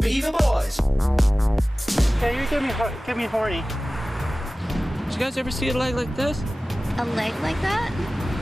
Beaver Boys. Can you give me give me horny. Did you guys ever see a leg like this? A leg like that?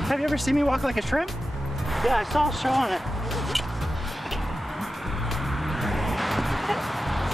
Have you ever seen me walk like a shrimp? Yeah, I saw a show on it.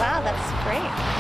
Wow, that's great.